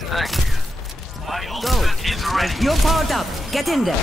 You. Go. Is ready. You're powered up. Get in there.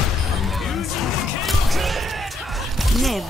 Nim.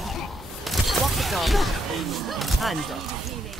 Walk dog. Hands up.